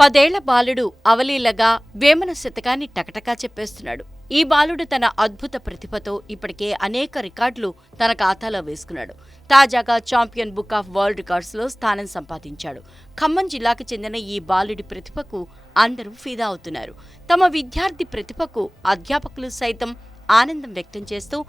పదేళ్ళ బాలుడు అవలీలగా వేమన శతకాన్ని టకటకా చెప్పేస్తున్నాడు. ఈ బాలుడు తన అద్భుత ప్రతిభతో ఇప్పటికే అనేక రికార్డులు తన ఖాతాలో వేసుకున్నాడు. తాజాగా చాంపియన్ బుక్ ఆఫ్ వరల్డ్ రికార్డ్స్లో స్థానం సంపాదించాడు. ఖమ్మం జిల్లాకు చెందిన ఈ బాలుడి ప్రతిభకు అందరూ ఫిదా అవుతున్నారు. తమ విద్యార్థి ప్రతిభకు అధ్యాపకులు సైతం ఆనందం వ్యక్తం చేస్తూ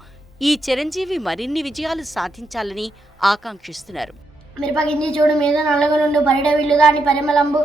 ఈ చిరంజీవి మరిన్ని విజయాలు సాధించాలని ఆకాంక్షిస్తున్నారు. మిరపగింజి చూడు మీద నల్లగనుండు బరిడ విల్లు దాని పరిమళంబు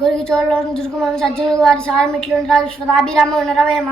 గురికి చోళ్ళను దుర్గమం సజ్జనులు వారి సారమిట్లుండ్రా విశ్వదాభిరామ ఉండరవేమ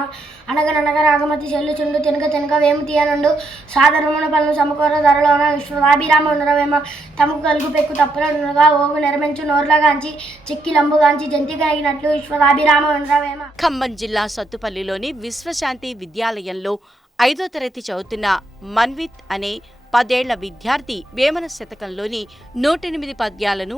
అనగననగ రాగమతి చెల్లుచుండు తినక తినక వేము తీయనుండు. సాధారణమున పనులు సమకూర ధరలోన విశ్వదాభిరామ ఉన్నరవేమ తమకు కలుగు పెక్కు తప్పులనుగా ఓగు నెరమించు నోర్లగాంచి చిక్కి లంబుగాంచి జంతి కలిగినట్లు విశ్వదాభిరామ ఉన్నరవేమ. ఖమ్మం జిల్లా సత్తుపల్లిలోని విశ్వశాంతి విద్యాలయంలో ఐదో తరగతి చదువుతున్న మన్విత్ అనే పదేళ్ళ విద్యార్థి వేమన శతకంలోని నూటెనిమిది పద్యాలను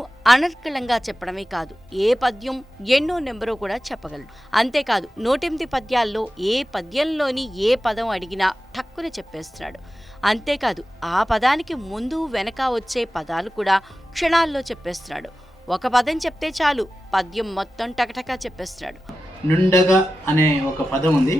అనర్కళంగా చెప్పడమే కాదు ఏ పద్యం ఎన్నో నెంబరో కూడా చెప్పగలడు అంతేకాదు నూటెనిమిది పద్యాల్లో ఏ పద్యంలోని ఏ పదం అడిగినా టక్కున చెప్పేస్తున్నాడు. అంతేకాదు ఆ పదానికి ముందు వెనక వచ్చే పదాలు కూడా క్షణాల్లో చెప్పేస్తున్నాడు. ఒక పదం చెప్తే చాలు పద్యం మొత్తం టకటకా చెప్పేస్తున్నాడు. నుండగా అనే ఒక పదం ఉంది.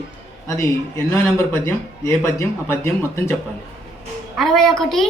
అది ఎన్నో నెంబర్ పద్యం ఏ పద్యం ఆ పద్యం మొత్తం చెప్పాలి. అరవై ఒకటి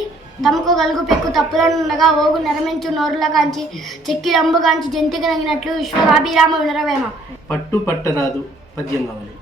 తమకు గలుగు పెక్కు తప్పులనుండగా ఓగు నెరమించు నోరులగాంచి చెక్కి లంబుగాంచి జంతి కలిగినట్లు విశ్వదాభిరామ ఉండరవేమ పట్టు పట్టరాదు పద్యం కావాలి.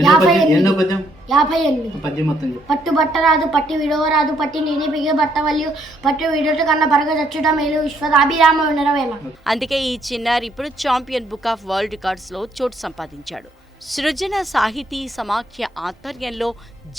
యాభై పద్యం ఎనిమిది. పట్టు బట్టరాదు పట్టి విడవరాదు పట్టి నీని బిగి బట్టవల్యు పట్టు విడుట కన్నా పరగ చచ్చుట మేలు విశ్వదాభిరామ ఉండరవేమ అందుకే ఈ చిన్నారి ఇప్పుడు చాంపియన్ బుక్ ఆఫ్ వరల్డ్ రికార్డ్స్లో చోటు సంపాదించాడు. సృజన సాహితీ సమాఖ్య ఆధ్వర్యంలో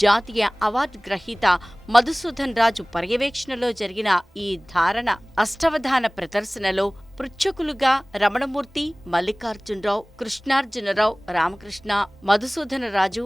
జాతీయ అవార్డు గ్రహీత మధుసూదన్ రాజు పర్యవేక్షణలో జరిగిన ఈ ధారణ అష్టవధాన ప్రదర్శనలో పృచ్ఛకులుగా రమణమూర్తి మల్లికార్జునరావు కృష్ణార్జునరావు రామకృష్ణ మధుసూదన రాజు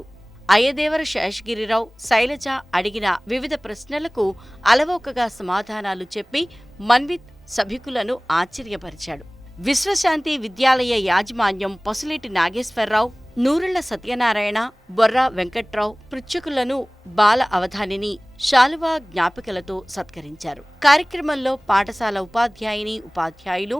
అయ్యదేవర శేషగిరిరావు శైలజ అడిగిన వివిధ ప్రశ్నలకు అలవోకగా సమాధానాలు చెప్పి మన్విత్ సభికులను ఆశ్చర్యపరిచాడు. విశ్వశాంతి విద్యాలయ యాజమాన్యం పసులేటి నాగేశ్వరరావు నూరుళ్ళ సత్యనారాయణ బొర్రా వెంకట్రావు పృచ్ఛకులను బాల అవధానిని శాలువా జ్ఞాపికలతో సత్కరించారు. కార్యక్రమంలో పాఠశాల ఉపాధ్యాయుని ఉపాధ్యాయులు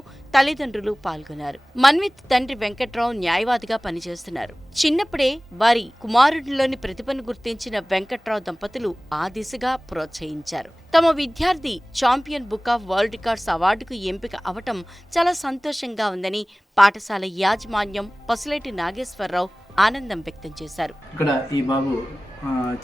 తల్లిదండ్రులు పాల్గొన్నారు. మన్విత్ తండ్రి వెంకట్రావు న్యాయవాదిగా పనిచేస్తున్నారు. చిన్నప్పుడే వారి కుమారుడిలోని ప్రతిభను గుర్తించిన వెంకట్రావు దంపతులు ఆ దిశగా ప్రోత్సహించారు. తమ విద్యార్థి champion book of world records అవార్డుకు ఎంపిక అవటం చాలా సంతోషంగా ఉందని పాఠశాల యాజమాన్యం పసులేటి నాగేశ్వరరావు ఆనందం వ్యక్తం చేశారు. ఇక్కడ ఈ బాబు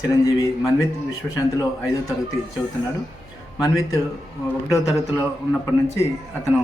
చిరంజీవి మన్విత్ విశ్వశాంతిలో ఐదో తరగతి చదువుతున్నాడు. మన్విత్ ఒకటో తరగతిలో ఉన్నప్పటి నుంచి అతను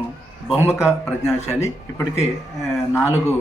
బహుముఖ ప్రజ్ఞాశాలి. ఇప్పటికే నాలుగు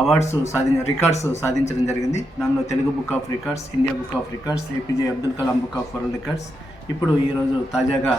అవార్డ్స్ సాధించ రికార్డ్స్ సాధించడం జరిగింది. దానిలో Telugu book of records India book of records APJ Abdul Kalam book of world records. ఇప్పుడు ఈరోజు తాజాగా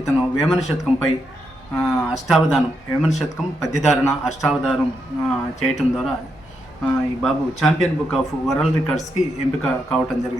ఇతను వేమన శతకంపై అష్టావధానం వేమన శతకం పద్యధారణ అష్టావధానం చేయటం ద్వారా ఈ బాబు ఛాంపియన్ బుక్ ఆఫ్ వరల్డ్ రికార్డ్స్కి ఎంపిక కావటం జరిగింది.